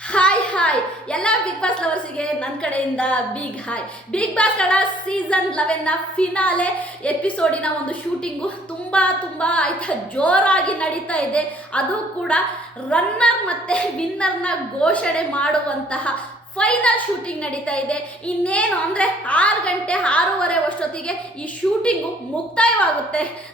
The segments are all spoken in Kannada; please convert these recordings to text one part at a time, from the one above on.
ಹಾಯ್ ಹಾಯ್ ಎಲ್ಲ ಬಿಗ್ ಬಾಸ್ ಲವರ್ಸಿಗೆ ನನ್ನ ಕಡೆಯಿಂದ ಬಿಗ್ ಹಾಯ್ ಬಿಗ್ ಬಾಸ್ ಕಡ ಸೀಸನ್ ಲೆವೆನ್ನ ಫಿನಾಲೆ ಎಪಿಸೋಡಿನ ಒಂದು ಶೂಟಿಂಗು ತುಂಬ ತುಂಬ ಆಯ್ತಾ. ಜೋರಾಗಿ ನಡೀತಾ ಇದೆ. ಅದು ಕೂಡ ರನ್ನರ್ ಮತ್ತೆ ವಿನ್ನರ್ನ ಘೋಷಣೆ ಮಾಡುವಂತಹ ಫೈನಲ್ ಶೂಟಿಂಗ್ ನಡೀತಾ ಇದೆ. ಇನ್ನೇನು ಅಂದರೆ ಆರು ಗಂಟೆ, ಆರೂವರೆ ಅಷ್ಟೊತ್ತಿಗೆ ಈ ಶೂಟಿಂಗು ಮುಕ್ತಾಯವಾಗುತ್ತೆ.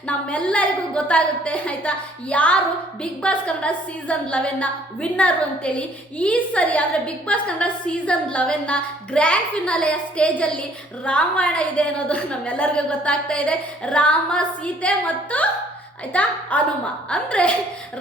ನಮ್ಮೆಲ್ಲರಿಗೂ ಗೊತ್ತಾಗುತ್ತೆ, ಆಯಿತಾ? ಯಾರು ಬಿಗ್ ಬಾಸ್ ಕನ್ನಡ ಸೀಸನ್ ಲೆವೆನ್ನ ವಿನ್ನರ್ ಅಂತೇಳಿ, ಈ ಸರಿ ಅಂದರೆ ಬಿಗ್ ಬಾಸ್ ಕನ್ನಡ ಸೀಸನ್ ಲೆವೆನ್ನ ಗ್ರ್ಯಾಂಡ್ ಫಿನಾಲೆಯ ಸ್ಟೇಜಲ್ಲಿ ರಾಮಾಯಣ ಇದೆ ಅನ್ನೋದು ನಮ್ಮೆಲ್ಲರಿಗೂ ಗೊತ್ತಾಗ್ತಾ ಇದೆ. ರಾಮ, ಸೀತೆ ಮತ್ತು ಆಯ್ತಾ? ಹನುಮ ಅಂದ್ರೆ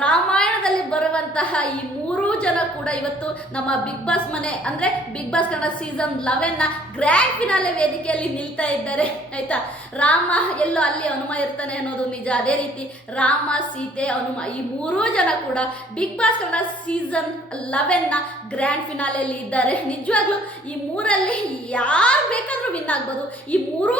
ರಾಮಾಯಣದಲ್ಲಿ ಬರುವಂತಹ ಈ ಮೂರೂ ಜನ ಕೂಡ ಇವತ್ತು ನಮ್ಮ ಬಿಗ್ ಬಾಸ್ ಮನೆ, ಅಂದ್ರೆ ಬಿಗ್ ಬಾಸ್ ಕನ್ನಡ ಸೀಸನ್ ಲೆವೆನ್ನ ಗ್ರ್ಯಾಂಡ್ ಫಿನಾಲೆ ವೇದಿಕೆಯಲ್ಲಿ ನಿಲ್ತಾ ಇದ್ದಾರೆ. ಆಯ್ತಾ? ರಾಮ ಎಲ್ಲೋ ಅಲ್ಲಿ ಹನುಮ ಇರ್ತಾನೆ ಅನ್ನೋದು ನಿಜ. ಅದೇ ರೀತಿ ರಾಮ, ಸೀತೆ ಹನುಮ ಈ ಮೂರೂ ಜನ ಕೂಡ ಬಿಗ್ ಬಾಸ್ ಕನ್ನಡ ಸೀಸನ್ ಲೆವೆನ್ನ ಗ್ರ್ಯಾಂಡ್ ಫಿನಾಲೆಯಲ್ಲಿ ಇದ್ದಾರೆ. ನಿಜವಾಗ್ಲೂ ಈ ಮೂರಲ್ಲಿ ಯಾರು ಬೇಕಾದ್ರೂ ವಿನ್ ಆಗ್ಬೋದು. ಈ ಮೂರೂ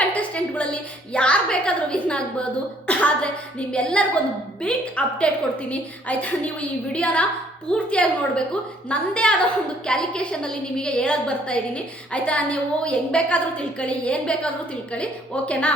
ಕಂಟೆಸ್ಟೆಂಟ್ಗಳಲ್ಲಿ ಯಾರು ಬೇಕಾದ್ರೂ ವಿನ್ ಆಗ್ಬೋದು. ಆದರೆ ನಿಮ್ಮೆಲ್ಲರಿಗೊಂದು ಬಿಗ್ ಅಪ್ಡೇಟ್ ಕೊಡ್ತೀನಿ. ಆಯ್ತಾ? ನೀವು ಈ ವಿಡಿಯೋನ ಪೂರ್ತಿಯಾಗಿ ನೋಡಬೇಕು. ನನ್ನದೇ ಆದ ಒಂದು ಕ್ಯಾಲಿಕೇಶನಲ್ಲಿ ನಿಮಗೆ ಹೇಳಕ್ಕೆ ಬರ್ತಾ ಇದ್ದೀನಿ. ಆಯ್ತಾ? ನೀವು ಹೆಂಗ್ ಬೇಕಾದರೂ ತಿಳ್ಕೊಳ್ಳಿ, ಏನು ಬೇಕಾದರೂ ತಿಳ್ಕೊಳ್ಳಿ. ಓಕೆನಾ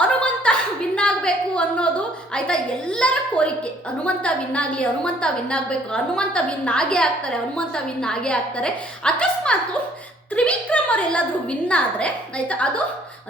ಹನುಮಂತ ವಿನ್ ಆಗಬೇಕು ಅನ್ನೋದು, ಆಯ್ತಾ? ಎಲ್ಲರ ಕೋರಿಕೆ. ಹನುಮಂತ ವಿನ್ ಆಗಲಿ, ಹನುಮಂತ ವಿನ್ ಆಗಬೇಕು. ಹನುಮಂತ ವಿನ್ ಆಗೇ ಆಗ್ತಾರೆ, ಹನುಮಂತ ವಿನ್ ಆಗೇ ಆಗ್ತಾರೆ. ಅಕಸ್ಮಾತು ತ್ರಿವಿಕ್ರಮ್ ಅವರೆಲ್ಲಾದರೂ ವಿನ್ ಆದರೆ, ಆಯಿತಾ? ಅದು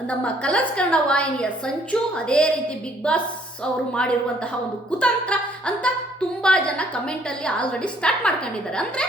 ನಮ್ಮ ಕಲರ್ಸ್ ಕನ್ನಡ ವಾಹಿನಿಯ ಸಂಚು, ಅದೇ ರೀತಿ ಬಿಗ್ ಬಾಸ್ ಅವರು ಮಾಡಿರುವಂತಹ ಒಂದು ಕುತಂತ್ರ ಅಂತ ತುಂಬ ಜನ ಕಮೆಂಟಲ್ಲಿ ಆಲ್ರೆಡಿ ಸ್ಟಾರ್ಟ್ ಮಾಡ್ಕೊಂಡಿದ್ದಾರೆ. ಅಂದರೆ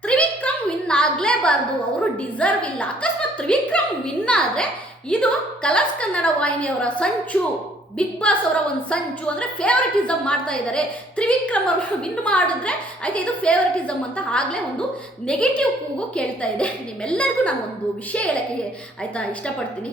ತ್ರಿವಿಕ್ರಮ್ ವಿನ್ ಆಗಲೇಬಾರ್ದು, ಅವರು ಡಿಸರ್ವ್ ಇಲ್ಲ. ಅಕಸ್ಮಾತ್ ತ್ರಿವಿಕ್ರಮ್ ವಿನ್ ಆದರೆ, ಇದು ಕಲರ್ಸ್ ಕನ್ನಡ ವಾಹಿನಿಯವರ ಸಂಚು. ಬಿಗ್ ಬಾಸ್ ಅವರ ಒಂದು ಸಂಚು ಅಂದರೆ ಫೇವರಿಟಿಸಮ್ ಮಾಡ್ತಾ ಇದ್ದಾರೆ. ತ್ರಿವಿಕ್ರಮ್ ಅವರು ವಿನ್ ಮಾಡಿದ್ರೆ ಆಯ್ತಾ ಇದು ಫೇವರಿಟಿಸಮ್ ಅಂತ ಆಗಲೇ ಒಂದು ನೆಗೆಟಿವ್ ಕೂಗು ಕೇಳ್ತಾ ಇದೆ. ನಿಮ್ಮೆಲ್ಲರಿಗೂ ನಾನು ಒಂದು ವಿಷಯ ಹೇಳಕ್ಕೆ ಆಯಿತಾ ಇಷ್ಟಪಡ್ತೀನಿ.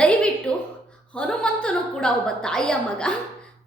ದಯವಿಟ್ಟು ಹನುಮಂತನು ಕೂಡ ಒಬ್ಬ ತಾಯಿಯ ಮಗ,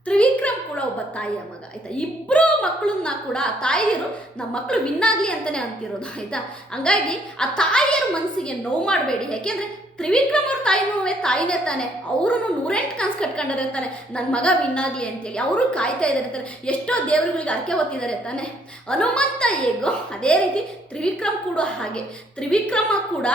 ತ್ರಿವಿಕ್ರಮ್ ಕೂಡ ಒಬ್ಬ ತಾಯಿಯ ಮಗ, ಆಯ್ತಾ? ಇಬ್ಬರು ಮಕ್ಕಳನ್ನ ಕೂಡ ತಾಯಿಯರು ನಮ್ಮ ಮಕ್ಕಳು ವಿನ್ ಆಗಲಿ ಅಂತಲೇ ಅಂತಿರೋದು, ಆಯ್ತಾ? ಹಂಗಾಗಿ ಆ ತಾಯಿಯರ ಮನಸ್ಸಿಗೆ ನೋವು ಮಾಡಬೇಡಿ. ಯಾಕೆಂದ್ರೆ ತ್ರಿವಿಕ್ರಮ್ ಅವ್ರ ತಾಯಿನೂ ತಾಯಿನೇ ತಾನೆ. ಅವರು ನೂರೆಂಟು ಕನ್ಸು ಕಟ್ಕೊಂಡಿರ್ತಾನೆ ನನ್ನ ಮಗ ವಿನ್ ಆಗಲಿ ಅಂತೇಳಿ ಅವರು ಕಾಯ್ತಾ ಇದ್ದಾರೆ ತಾನೆ. ಎಷ್ಟೋ ದೇವರುಗಳಿಗೆ ಅರ್ಕೆ ಹೊತ್ತಿದ್ದಾರೆ ತಾನೆ. ಹನುಮಂತ ಹೇಗೋ ಅದೇ ರೀತಿ ತ್ರಿವಿಕ್ರಮ್ ಕೂಡ ಹಾಗೆ. ತ್ರಿವಿಕ್ರಮ ಕೂಡ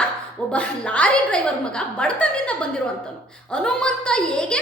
ಒಬ್ಬ ಲಾರಿ ಡ್ರೈವರ್ ಮಗ ಬಡತನದಿಂದ ಬಂದಿರುವಂಥನು ಹನುಮಂತ ಹೇಗೆ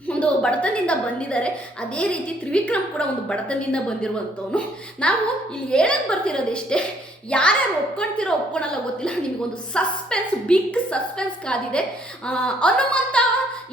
ಒಂದು ಬಡತನದಿಂದ ಬಂದಿದ್ದಾರೆ ಅದೇ ರೀತಿ ತ್ರಿವಿಕ್ರಮ್ ಕೂಡ ಒಂದು ಬಡತನದಿಂದ ಬಂದಿರುವಂಥವನು. ನಾವು ಇಲ್ಲಿ ಹೇಳಕ್ ಬರ್ತಿರೋದಿಷ್ಟೇ ಯಾರ್ಯಾರು ಒಪ್ಕೊಂತಿರೋ ಒಪ್ಕೊಳಲ್ಲ, ಗೊತ್ತಿಲ್ಲ. ನಿಮಗೊಂದು ಸಸ್ಪೆನ್ಸ್ ಬಿಗ್ ಸಸ್ಪೆನ್ಸ್ ಕಾದಿದೆ. ಹನುಮಂತ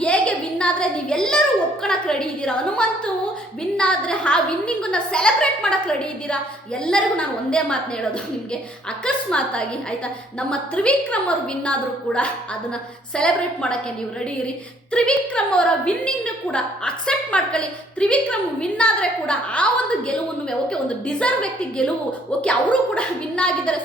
ಹೇಗೆ ವಿನ್ ಆದರೆ ನೀವೆಲ್ಲರೂ ಒಪ್ಕೊಳಕ್ ರೆಡಿ ಇದ್ದೀರಾ? ಹನುಮಂತು ವಿನ್ ಆದರೆ ಆ ವಿನ್ನಿಂಗನ್ನು ಸೆಲೆಬ್ರೇಟ್ ಮಾಡೋಕ್ಕೆ ರೆಡಿ ಇದ್ದೀರಾ? ಎಲ್ಲರಿಗೂ ನಾನು ಒಂದೇ ಮಾತನ್ನ ಹೇಳೋದು ನಿಮಗೆ. ಅಕಸ್ಮಾತಾಗಿ, ಆಯ್ತಾ? ನಮ್ಮ ತ್ರಿವಿಕ್ರಮ್ ಅವರು ವಿನ್ ಆದರೂ ಕೂಡ ಅದನ್ನ ಸೆಲೆಬ್ರೇಟ್ ಮಾಡೋಕ್ಕೆ ನೀವು ರೆಡಿ ಇರಿ. ತ್ರಿವಿಕ್ರಮ್ ಅವರ ವಿನ್ನಿಂಗ್ ಕೂಡ ಅಕ್ಸೆಪ್ಟ್ ಮಾಡ್ಕೊಳ್ಳಿ. ತ್ರಿವಿಕ್ರಮ್ ವಿನ್ ಆದರೆ ಕೂಡ ಆ ಒಂದು ಗೆಲುವನ್ನು, ಓಕೆ, ಒಂದು ಡಿಸರ್ವ್ ವ್ಯಕ್ತಿ ಗೆಲುವು, ಓಕೆ, ಅವರು ಕೂಡ ವಿನ್ ಆಗಿದ್ದಾರೆ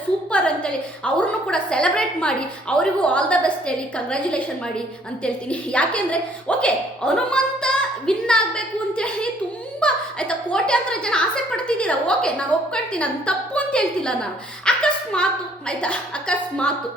ಸೂಪರ್ ಅಂತೇಳಿ ಅವ್ರನ್ನು ಕೂಡ ಸೆಲೆಬ್ರೇಟ್ ಮಾಡಿ, ಅವರಿಗೂ ಆಲ್ ದ ಬೆಸ್ಟ್ ಹೇಳಿ ಕಂಗ್ರ್ಯಾಚುಲೇಷನ್ ಮಾಡಿ ಅಂತ ಹೇಳ್ತೀನಿ ಯಾಕೆಂದ್ರೆ ಓಕೆ ಹನುಮಂತ ವಿನ್ ಆಗಬೇಕು ಅಂತೇಳಿ ತುಂಬ ಆಯ್ತಾ, ಕೋಟ್ಯಾಂತರ ಜನ ಆಸೆ ಪಡ್ತಿದ್ದೀರಾ? ಓಕೆ ನಾನು ಒಪ್ಕೊಳ್ತೀನಿ ಅದು ತಪ್ಪು ಅಂತ ಹೇಳ್ತಿಲ್ಲ ನಾನು. ಅಕಸ್ಮಾತು, ಆಯ್ತಾ ಅಕಸ್ಮಾತು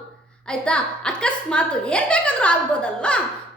ಆಯ್ತಾ, ಅಕಸ್ಮಾತು, ಏನ್ ಬೇಕಾದ್ರೂ ಆಗ್ಬೋದಲ್ವಾ?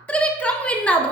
ತ್ರಿವಿಕ್ರಮ್ ವಿನ್ ಆಯ್ತಾ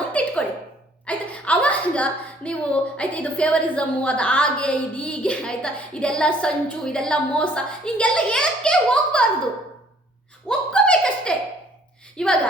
ಅವಾಗ ನೀವು ಆಯ್ತಾ ಇದು ಫೇವರಿಸಮು ಅದು ಹಾಗೆ, ಇದು ಹೀಗೆ, ಆಯ್ತಾ? ಇದೆಲ್ಲ ಸಂಚು, ಇದೆಲ್ಲ ಮೋಸ, ಹಿಂಗೆಲ್ಲ ಹೇಳಕ್ಕೆ ಹೋಗ್ಬಾರ್ದು. ಒಪ್ಕೋಬೇಕಷ್ಟೇ. ಇವಾಗ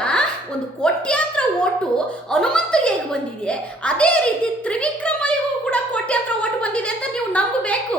ಒಂದು ಕೋಟ್ಯಾಂತರ ಓಟು ಹನುಮಂತಿಗೆ ಹೇಗೆ ಬಂದಿದೆ. ಅದೇ ರೀತಿ ತ್ರಿವಿಕ್ರಮರಿಗೂ ಕೂಡ ಕೋಟ್ಯಾಂತರ ಓಟು ಬಂದಿದೆ ಅಂತ ನೀವು ನಂಬಬೇಕು.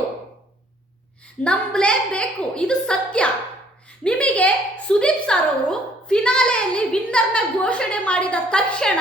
ನಂಬಲೇಬೇಕು. ಇದು ಸತ್ಯ. ನಿಮಗೆ ಸುದೀಪ್ ಸರ್ ಅವರು ಫಿನಾಲೆಯಲ್ಲಿ ವಿನ್ನರ್ನ ಘೋಷಣೆ ಮಾಡಿದ ತಕ್ಷಣ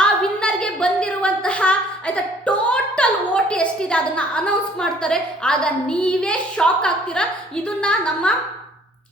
ಆ ವಿನ್ನರ್ಗೆ ಬಂದಿರುವಂತಹ, ಆಯ್ತಾ ಟೋಟಲ್ ಓಟ್ ಎಷ್ಟಿದೆ ಅದನ್ನ ಅನೌನ್ಸ್ ಮಾಡ್ತಾರೆ. ಆಗ ನೀವೇ ಶಾಕ್ ಆಗ್ತೀರಾ? ಇದನ್ನ ನಮ್ಮ,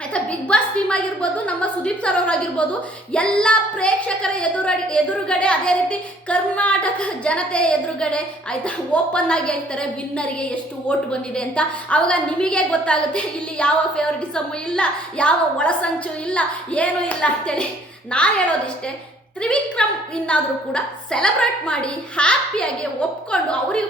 ಆಯ್ತಾ ಬಿಗ್ ಬಾಸ್ ಟೀಮ್ ಆಗಿರ್ಬೋದು, ನಮ್ಮ ಸುದೀಪ್ ಸರ್ ಅವರಾಗಿರ್ಬೋದು, ಎಲ್ಲ ಪ್ರೇಕ್ಷಕರ ಎದುರಡಿ ಎದುರುಗಡೆ ಅದೇ ರೀತಿ ಕರ್ನಾಟಕ ಜನತೆ ಎದುರುಗಡೆ, ಆಯ್ತಾ ಓಪನ್ ಆಗಿ ಹೇಳ್ತಾರೆ ವಿನ್ನರ್ಗೆ ಎಷ್ಟು ಓಟ್ ಬಂದಿದೆ ಅಂತ. ಅವಾಗ ನಿಮಗೆ ಗೊತ್ತಾಗುತ್ತೆ, ಇಲ್ಲಿ ಯಾವ ಫೇವರಿಟಿಸಮು ಇಲ್ಲ, ಯಾವ ಒಳಸಂಚು ಇಲ್ಲ, ಏನೂ ಇಲ್ಲ ಅಂತೇಳಿ. ನಾನು ಹೇಳೋದಿಷ್ಟೇ ತ್ರಿವಿಕ್ರಮ್ ಇನ್ನಾದರೂ ಕೂಡ ಸೆಲೆಬ್ರೇಟ್ ಮಾಡಿ ಹ್ಯಾಪಿಯಾಗಿ ಒಪ್ಕೊಂಡು ಅವರಿಗೂ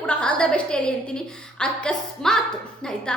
ಕೂಡ ಆಲ್ ದ ಬೆಸ್ಟ್ ಹೇಳಿ ಅಂತೀನಿ. ಅಕಸ್ಮಾತ್ ಆಯ್ತಾ?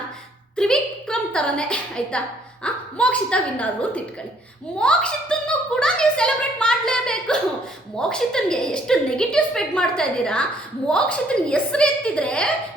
ತ್ರಿವಿಕ್ರಮ್ ಥರನೇ ಆಯ್ತಾ? ಮೋಕ್ಷಿತ ವಿನ್ನಾದ್ರು ಅಂತ ಇಟ್ಕೊಳ್ಳಿ. ಮೋಕ್ಷಿತನ್ನು ಕೂಡ ನೀವು ಸೆಲೆಬ್ರೇಟ್ ಮಾಡಲೇಬೇಕು. ಮೋಕ್ಷಿತನ್ಗೆ ಎಷ್ಟು ನೆಗೆಟಿವ್ ಸ್ಪ್ರೆಡ್ ಮಾಡ್ತಾ ಇದ್ದೀರಾ? ಮೋಕ್ಷಿತನ ಹೆಸರು ಎತ್ತಿದ್ರೆ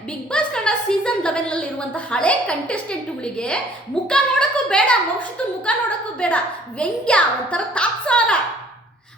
Bigg Boss Kannada season eleven ಅಲ್ಲಿ ಇರುವಂತ ಹಳೆ ಕಂಟೆಸ್ಟೆಂಟ್ಗಳಿಗೆ ಮುಖ ನೋಡಕ್ಕೂ ಬೇಡ ಮೋಕ್ಷಿತ ಮುಖ ನೋಡಕ್ಕೂ ಬೇಡ. ವ್ಯಂಗ್ಯ, ಒಂಥರ ತಾತ್ಸಾರ.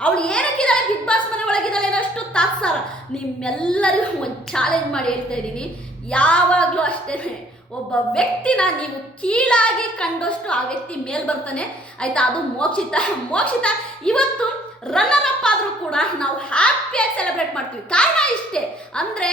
ಅವಳು ಏನಕ್ಕಿದ್ದಾಳೆ? ಬಿಗ್ ಬಾಸ್ ಮನೆ ಒಳಗಿದ್ದಾಳೆ ಅಷ್ಟು ತಾತ್ಸಾರ. ನಿಮ್ಮೆಲ್ಲರಿಗೂ ಒಂದು ಚಾಲೆಂಜ್ ಮಾಡಿ ಹೇಳ್ತಾ ಇದ್ದೀನಿ. ಯಾವಾಗಲೂ ಅಷ್ಟೇ ಒಬ್ಬ ವ್ಯಕ್ತಿನ ನೀವು ಕೀಳಾಗಿ ಕಂಡಷ್ಟು ಆ ವ್ಯಕ್ತಿ ಮೇಲ್ ಬರ್ತಾನೆ. ಆಯ್ತಾ? ಅದು ಮೋಕ್ಷಿತ. ಮೋಕ್ಷಿತ. ಇವತ್ತು ರನ್ನರ್ ಅಪ್ ಆದರೂ ಕೂಡ ನಾವು ಹ್ಯಾಪಿಯಾಗಿ ಸೆಲೆಬ್ರೇಟ್ ಮಾಡ್ತೀವಿ. ಕಾರಣ ಇಷ್ಟೇ. ಅಂದರೆ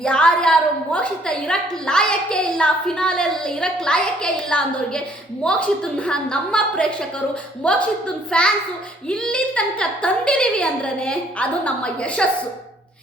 ಯಾರ್ಯಾರು ಮೋಕ್ಷಿತ ಇರಕ್ ಲಾಯಕ್ಕೆ ಇಲ್ಲ ಫಿನಾಲೆಯಲ್ಲಿ ಇರಕ್ ಲಾಯಕ್ಕೆ ಇಲ್ಲ ಅಂದವ್ರಿಗೆ ಮೋಕ್ಷಿತನ ನಮ್ಮ ಪ್ರೇಕ್ಷಕರು, ಮೋಕ್ಷಿತನ ಫ್ಯಾನ್ಸು ಇಲ್ಲಿ ತನಕ ತಂದಿದೀವಿ ಅಂದ್ರೇ ಅದು ನಮ್ಮ ಯಶಸ್ಸು.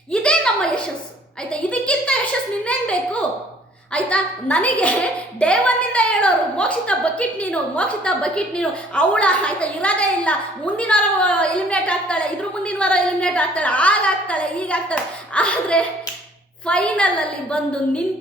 ಇದೇ ನಮ್ಮ ಯಶಸ್ಸು. ಆಯ್ತಾ? ಇದಕ್ಕಿಂತ ಯಶಸ್ಸು ನಿನ್ನೇನು ಬೇಕು? ಆಯ್ತಾ? ನನಗೆ ಡೇ ಒನ್ನಿಂದ ಹೇಳೋರು ಮೋಕ್ಷಿತ ಬಕೆಟ್ ನೀನು ಅವಳ ಆಯ್ತಾ ಇರೋದೇ ಇಲ್ಲ. ಮುಂದಿನ ವಾರ ಎಲಿಮಿನೇಟ್ ಆಗ್ತಾಳೆ. ಇದ್ರ ಮುಂದಿನ ವಾರ ಎಲಿಮಿನೇಟ್ ಆಗ್ತಾಳೆ. ಆಗಾಗ್ತಾಳೆ ಈಗಾಗ್ತಾಳೆ ಆದರೆ ಫೈನಲ್ ಅಲ್ಲಿ ಬಂದು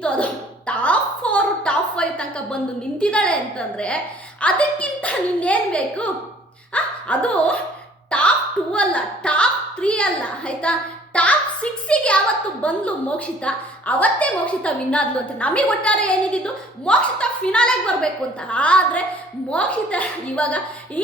ಅದು ಟಾಪ್ ಫೋರ್ ಟಾಪ್ ಫೈವ್ ತನಕ ಬಂದು ನಿಂತಿದ್ದಾಳೆ ಅಂತಂದ್ರೆ, ಅದಕ್ಕಿಂತ ನಿನ್ನೇನು ಬೇಕು? ಅದು ಟಾಪ್ ಟೂ ಅಲ್ಲ ಟಾಪ್ ತ್ರೀ ಅಲ್ಲ ಆಯ್ತಾ ಟಾಪ್ ಸಿಕ್ಸಿಗೆ ಯಾವತ್ತು ಬಂದ್ಲು ಮೋಕ್ಷಿತ, ಅವತ್ತೇ ಮೋಕ್ಷಿತ ವಿನ್ ಆದ್ಲು ಅಂತ ನಮಗೆ ಒಟ್ಟಾರೆ ಏನಿದ್ದು ಮೋಕ್ಷಿತ ಫಿನಾಲೆಗೆ ಬರಬೇಕು ಅಂತ. ಆದರೆ ಮೋಕ್ಷಿತ ಇವಾಗ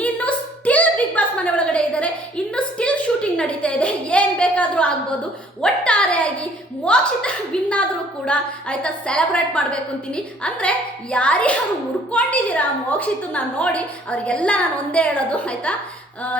ಇನ್ನು ಸ್ಟಿಲ್ ಬಿಗ್ ಬಾಸ್ ಮನೆ ಒಳಗಡೆ ಇದ್ದಾರೆ ಇನ್ನು ಸ್ಟಿಲ್ ಶೂಟಿಂಗ್ ನಡೀತಾ ಇದೆ, ಏನು ಬೇಕಾದರೂ ಆಗ್ಬೋದು. ಒಟ್ಟಾರೆಯಾಗಿ ಮೋಕ್ಷಿತ ವಿನ್ ಆದರೂ ಕೂಡ ಆಯಿತಾ ಸೆಲೆಬ್ರೇಟ್ ಮಾಡಬೇಕು ಅಂತೀನಿ. ಅಂದರೆ ಯಾರ್ಯಾರು ಹುರ್ಕೊಂಡಿದ್ದೀರಾ ಮೋಕ್ಷಿತನ ನೋಡಿ, ಅವರಿಗೆಲ್ಲ ನಾನು ಒಂದೇ ಹೇಳೋದು, ಆಯ್ತಾ?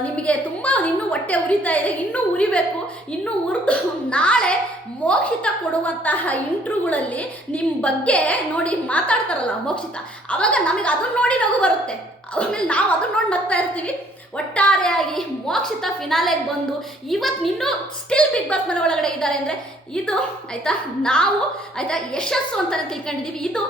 ನಿಮಗೆ ತುಂಬ ಇನ್ನೂ ಹೊಟ್ಟೆ ಉರಿತಾ ಇದೆ, ಇನ್ನೂ ಉರಿಬೇಕು, ಇನ್ನೂ ಉರಿದು ನಾಳೆ ಮೋಕ್ಷಿತ ಕೊಡುವಂತಹ ಇಂಟ್ರ್ಯೂಗಳಲ್ಲಿ ನಿಮ್ಮ ಬಗ್ಗೆ ನೋಡಿ ಮಾತಾಡ್ತಾರಲ್ಲ ಮೋಕ್ಷಿತ, ಅವಾಗ ನಮಗೆ ಅದನ್ನ ನೋಡಿ ನಗು ಬರುತ್ತೆ. ಆಮೇಲೆ ನಾವು ಅದನ್ನ ನೋಡಿ ನಗ್ತಾ ಇರ್ತೀವಿ. ಒಟ್ಟಾರೆಯಾಗಿ ಮೋಕ್ಷಿತ ಫಿನಾಲೆಗೆ ಬಂದು ಇವತ್ತು ಇನ್ನೂ ಸ್ಟಿಲ್ ಬಿಗ್ ಬಾಸ್ ಮನೆ ಒಳಗಡೆ ಇದ್ದಾರೆ ಅಂದರೆ ಇದು ಆಯಿತಾ ನಾವು, ಆಯಿತಾ ಯಶಸ್ಸು ಅಂತಾನೆ ತಿಳ್ಕೊಂಡಿದ್ದೀವಿ ಇದು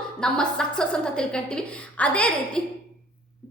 ನಮ್ಮ ಸಕ್ಸಸ್ ಅಂತ ತಿಳ್ಕೊಳ್ತೀವಿ ಅದೇ ರೀತಿ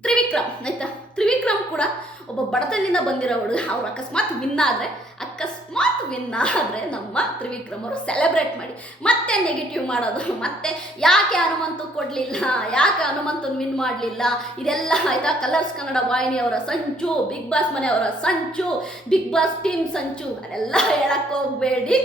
ತ್ರಿವಿಕ್ರಮ್, ಆಯಿತಾ ತ್ರಿವಿಕ್ರಮ್ ಕೂಡ ಒಬ್ಬ ಬಡತನದಿಂದ ಬಂದಿರೋ ಹುಡುಗ, ಅವ್ರು ಅಕಸ್ಮಾತ್ ವಿನ್ ಆದರೆ, ಅಕಸ್ಮಾತ್ ವಿನ್ ಆದರೆ ನಮ್ಮ ತ್ರಿವಿಕ್ರಮರು ಸೆಲೆಬ್ರೇಟ್ ಮಾಡಿ, ಮತ್ತೆ ನೆಗೆಟಿವ್ ಮಾಡೋದು, ಮತ್ತೆ ಯಾಕೆ ಹನುಮಂತು ಕೊಡಲಿಲ್ಲ, ಯಾಕೆ ಹನುಮಂತನ ವಿನ್ ಮಾಡಲಿಲ್ಲ? ಇದೆಲ್ಲ ಆಯಿತಾ? ಕಲರ್ಸ್ ಕನ್ನಡ ವಾಹಿನಿಯವರ ಸಂಚು ಬಿಗ್ ಬಾಸ್ ಮನೆಯವರ ಸಂಚು ಬಿಗ್ ಬಾಸ್ ಟೀಮ್ ಸಂಚು, ಅದೆಲ್ಲ ಹೇಳಕ್ಕೆ ಹೋಗಬೇಡಿ.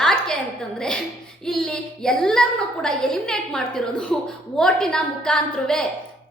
ಯಾಕೆ ಅಂತಂದರೆ, ಇಲ್ಲಿ ಎಲ್ಲರನ್ನೂ ಕೂಡ ಎಲಿಮಿನೇಟ್ ಮಾಡ್ತಿರೋದು ಓಟಿನ ಮುಖಾಂತರವೇ.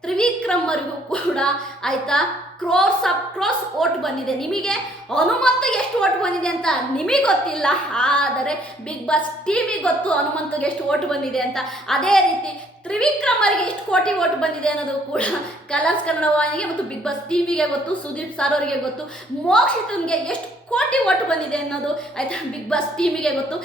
ತ್ರಿವಿಕ್ರಮರಿಗೂ ಕೂಡ ಆಯ್ತಾ? ಕ್ರೋರ್ಸ್ ಅಪ್ ಕ್ರೋಸ್ ಓಟ್ ಬಂದಿದೆ. ನಿಮಗೆ ಹನುಮಂತ ಎಷ್ಟು ಓಟ್ ಬಂದಿದೆ ಅಂತ ನಿಮಗೆ ಗೊತ್ತಿಲ್ಲ. ಆದರೆ ಬಿಗ್ ಬಾಸ್ ಟೀಮಿಗೆ ಗೊತ್ತು ಹನುಮಂತಗೆ ಎಷ್ಟು ಓಟ್ ಬಂದಿದೆ ಅಂತ. ಅದೇ ರೀತಿ ತ್ರಿವಿಕ್ರಮರಿಗೆ ಎಷ್ಟು ಕೋಟಿ ಓಟ್ ಬಂದಿದೆ ಅನ್ನೋದು ಕೂಡ ಕಲರ್ಸ್ ಕನ್ನಡ ವಾಹಿನಿಗೆ ಮತ್ತು ಬಿಗ್ ಬಾಸ್ ಟಿವಿಗೆ ಗೊತ್ತು, ಸುದೀಪ್ ಸರ್ ಅವರಿಗೆ ಗೊತ್ತು. ಮೋಕ್ಷಿತನ್ಗೆ ಎಷ್ಟು ಕೋಟಿ ಓಟ್ ಬಂದಿದೆ ಅನ್ನೋದು ಆಯ್ತಾ ಬಿಗ್ ಬಾಸ್ ಟೀಮಿಗೆ ಗೊತ್ತು.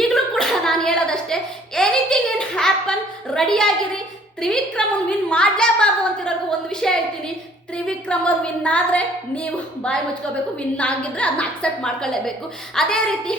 ಈಗಲೂ ಕೂಡ ನಾನು ಹೇಳೋದಷ್ಟೇ ಎನಿಥಿಂಗ್ ಇನ್ ಹ್ಯಾಪನ್ ರೆಡಿಯಾಗಿರಿ ತ್ರಿವಿಕ್ರಮನ್ ವಿನ್ ಮಾಡಲೇಬಾರ್ದು ಅಂತಿರೋರ್ಗು ಒಂದು ವಿಷಯ ಹೇಳ್ತೀನಿ. ತ್ರಿವಿಕ್ರಮ್ ವಿನ್ ಆದರೆ ನೀವು ಬಾಯಿ ಮುಚ್ಕೋಬೇಕು ವಿನ್ ಆಗಿದ್ರೆ ಅದನ್ನ ಅಕ್ಸೆಪ್ಟ್ ಮಾಡ್ಕೊಳ್ಳೇಬೇಕು. ಅದೇ ರೀತಿ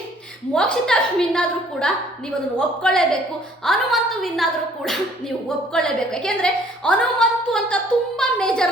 ಮೋಕ್ಷಿತ ವಿನ್ ಆದರೂ ಕೂಡ ನೀವು ಅದನ್ನು ಒಪ್ಕೊಳ್ಳೇಬೇಕು. ಹನುಮಂತು ವಿನ್ ಆದರೂ ಕೂಡ ನೀವು ಒಪ್ಕೊಳ್ಳೇಬೇಕು. ಯಾಕೆಂದರೆ ಹನುಮಂತು ಅಂತ ತುಂಬ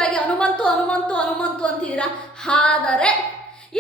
ಆಗಿ ಹನುಮಂತು ಹನುಮಂತು ಹನುಮಂತು ಅಂತಿದ್ದೀರಾ? ಆದರೆ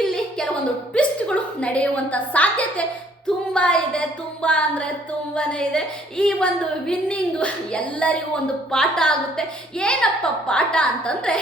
ಇಲ್ಲಿ ಕೆಲವೊಂದು ಟ್ವಿಸ್ಟ್ಗಳು ನಡೆಯುವಂಥ ಸಾಧ್ಯತೆ ತುಂಬ ಇದೆ, ತುಂಬ ಅಂದರೆ ತುಂಬಾ ಇದೆ. ಈ ಒಂದು ವಿನ್ನಿಂಗು ಎಲ್ಲರಿಗೂ ಒಂದು ಪಾಠ ಆಗುತ್ತೆ. ಏನಪ್ಪ ಪಾಠ ಅಂತಂದರೆ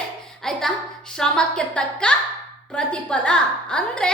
ಆಯ್ತಾ? ಶ್ರಮಕ್ಕೆ ತಕ್ಕ ಪ್ರತಿಫಲ. ಅಂದ್ರೆ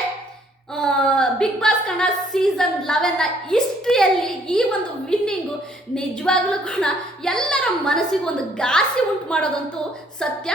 ಬಿಗ್ ಬಾಸ್ ಕನ್ನಡ ಸೀಸನ್ ಲೆವೆನ್ನ ಹಿಸ್ಟ್ರಿಯಲ್ಲಿ ಈ ಒಂದು ವಿನ್ನಿಂಗು ನಿಜವಾಗ್ಲೂ ಕೂಡ ಎಲ್ಲರ ಮನಸ್ಸಿಗೂ ಒಂದು ಘಾಸಿ ಉಂಟು ಮಾಡೋದಂತೂ ಸತ್ಯ.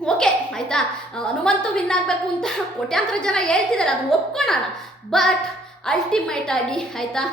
ಓಕೆ ಆಯ್ತಾ? ಹನುಮಂತು ವಿನ್ ಆಗಬೇಕು ಅಂತ ಕೋಟ್ಯಾಂತರ ಜನ ಹೇಳ್ತಿದ್ದಾರೆ, ಅದು ಒಪ್ಕೊಳ್ಳೋಣ ಬಟ್ ಅಲ್ಟಿಮೇಟ್ ಆಗಿ, ಆಯ್ತಾ?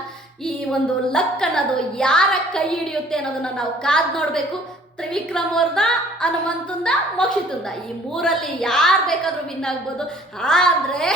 ಈ ಒಂದು ಲಕ್ ಅನ್ನೋದು ಯಾರ ಕೈ ಹಿಡಿಯುತ್ತೆ ಅನ್ನೋದನ್ನ ನಾವು ಕಾದ್ ನೋಡಬೇಕು. ತ್ರಿವಿಕ್ರಮ್ ಹನುಮಂತುಂದ ಹನುಮಂತಂದ ಮೋಕ್ಷಿತಂದ. ಈ ಮೂರಲ್ಲಿ ಯಾರು ಬೇಕಾದರೂ ವಿನ್ ಆಗ್ಬೋದು. ಆದರೆ,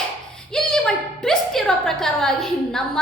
ಇಲ್ಲಿ ಒಂದು ಟ್ವಿಸ್ಟ್ ಇರೋ ಪ್ರಕಾರವಾಗಿ ನಮ್ಮ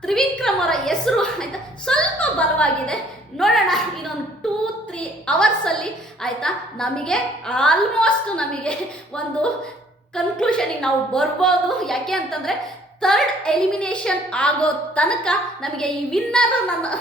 ತ್ರಿವಿಕ್ರಮರ ಹೆಸರು ಆಯಿತಾ, ಸ್ವಲ್ಪ ಬಲವಾಗಿದೆ. ನೋಡೋಣ, ಇನ್ನೊಂದು ಟೂ ತ್ರೀ ಅವರ್ಸಲ್ಲಿ ಆಯಿತಾ, ನಮಗೆ ಆಲ್ಮೋಸ್ಟ್ ನಮಗೆ ಒಂದು ಕನ್ಕ್ಲೂಷನಿಗೆ ನಾವು ಬರ್ಬೋದು. ಯಾಕೆ ಅಂತಂದರೆ ಥರ್ಡ್ ಎಲಿಮಿನೇಷನ್ ಆಗೋ ತನಕ ನಮಗೆ ಈ ವಿನ್ನರ್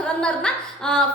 ರನ್ನರ್ನ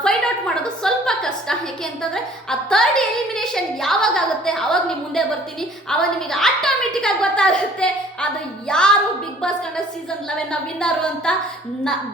ಫೈಂಡ್ ಔಟ್ ಮಾಡೋದು ಸ್ವಲ್ಪ ಕಷ್ಟ. ಯಾಕೆ ಅಂತಂದರೆ ಆ ಥರ್ಡ್ ಎಲಿಮಿನೇಷನ್ ಯಾವಾಗ ಆಗುತ್ತೆ? ಅವಾಗ ನಿಮ್ಮ ಮುಂದೆ ಬರ್ತೀನಿ. ಅವಾಗ ನಿಮಗೆ ಆಟೋಮೆಟಿಕ್ ಆಗಿ ಗೊತ್ತಾಗುತ್ತೆ. ಅದು ಯಾರು ಬಿಗ್ ಬಾಸ್ ಕನ್ನಡ ಸೀಸನ್ ಲೆವೆನ್ನ ವಿನ್ನರು ಅಂತ?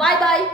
Bye bye